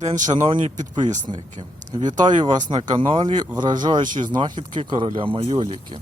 День, шановні підписники, вітаю вас на каналі Вражаючі знахідки короля Майоліки.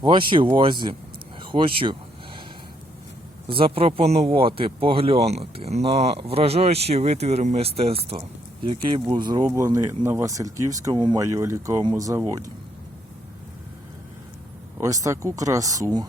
Вашій увазі хочу запропонувати поглянути на вражаючий витвір мистецтва, який був зроблений на Васильківському майоліковому заводі. Ось таку красу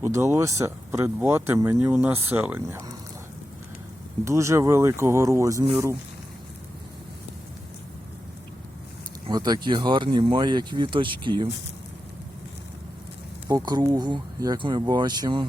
удалося придбати мені у населення дуже великого розміру. Отакі гарні має квіточки по кругу, як ми бачимо.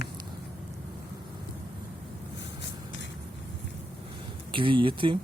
Квіти.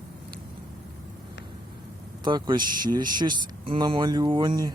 Також ще щось намальовані.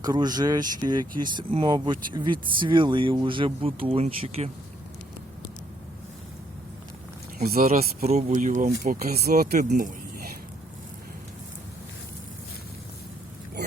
Кружечки якісь, мабуть, відцвіли уже бутончики. Зараз спробую вам показати дно її.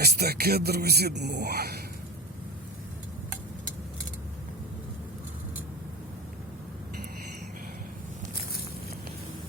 Ось таке, друзі, дно.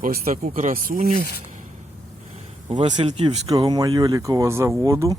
Ось таку красуню Васильківського майолікового заводу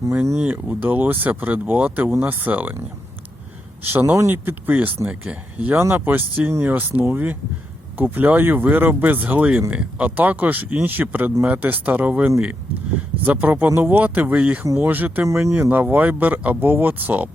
мені вдалося придбати у населення. Шановні підписники, я на постійній основі купляю вироби з глини, а також інші предмети старовини. Запропонувати ви їх можете мені на Viber або WhatsApp.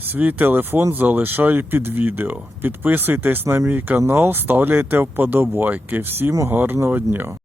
Свій телефон залишаю під відео. Підписуйтесь на мій канал, ставляйте вподобайки. Всім гарного дня!